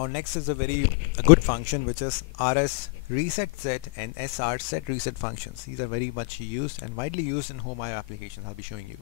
now next is a very a good function which is rs reset set and sr set reset functions. These are very much used and widely used in home IO applications. I'll be showing you.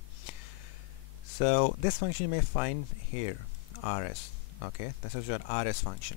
So this function you may find here rs okay? This is your rs function.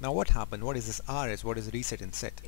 Now what happened? What is this rs what is reset and set?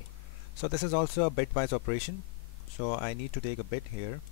So this is also a bitwise operation. So I need to take a bit here.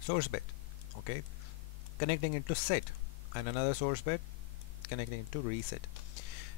Source bit. Okay? Connecting it to set and another source bit connecting it to reset.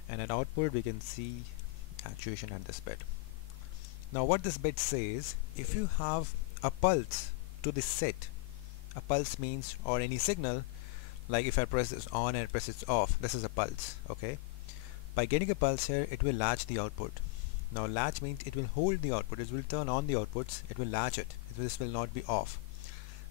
And at output we can see actuation at this bit now what this bit says if you have a pulse to the set a pulse means or any signal like if I press this on and press it off this is a pulse okay? By getting a pulse here it will latch the output. Now latch means it will hold the output. It will turn on the outputs. It will latch it. This will not be off.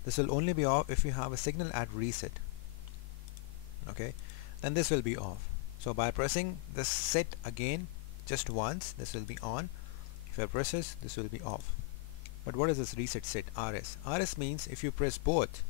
This will only be off if you have a signal at reset okay then this will be off. So by pressing this set again just once this will be on. If I press this this will be off. But what is this reset set? RS RS means if you press both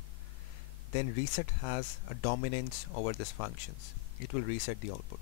then reset has a dominance over this functions. It will reset the output.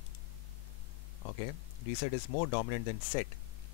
Okay? Reset is more dominant than set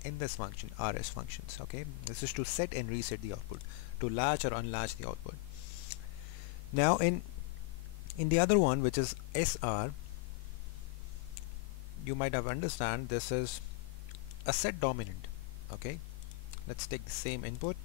in this function rs functions. Okay? This is to set and reset the output. To latch or unlatch the output. Now in in the other one which is sr you might have understand this is a set dominant okay? Let's take the same input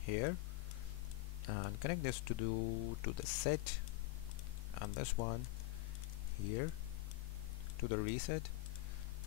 here and connect this to do to the set and this one here to the reset.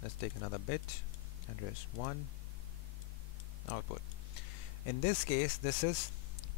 Let's take another bit address 1 output. In this case this is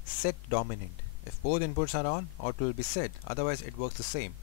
set dominant if both inputs are on output will be set. Otherwise it works the same.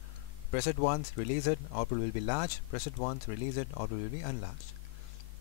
Press it once release it output will be large, press it once release it output will be unlatched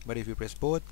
but if you press both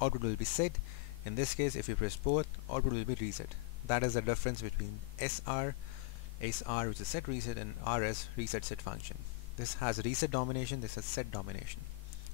output will be set. In this case if you press both output will be reset. That is the difference between SR SR which is set reset and RS reset set function. This has reset domination this has set domination.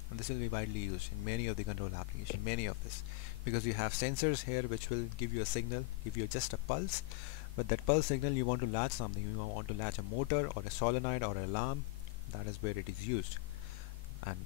And this will be widely used in many of the control applications many of this. Because you have sensors here which will give you a signal give you just a pulse but that pulse signal you want to latch something. You want to latch a motor or a solenoid or an alarm. That is where it is used. And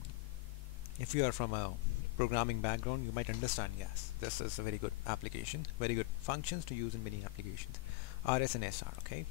if you are from a programming background you might understand yes this is a very good application very good functions to use in many applications. RS and SR okay?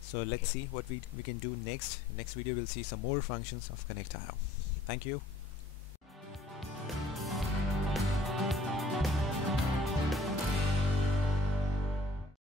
So let's see what we, we can do next. Next video we'll see some more functions of Connect I/O thank you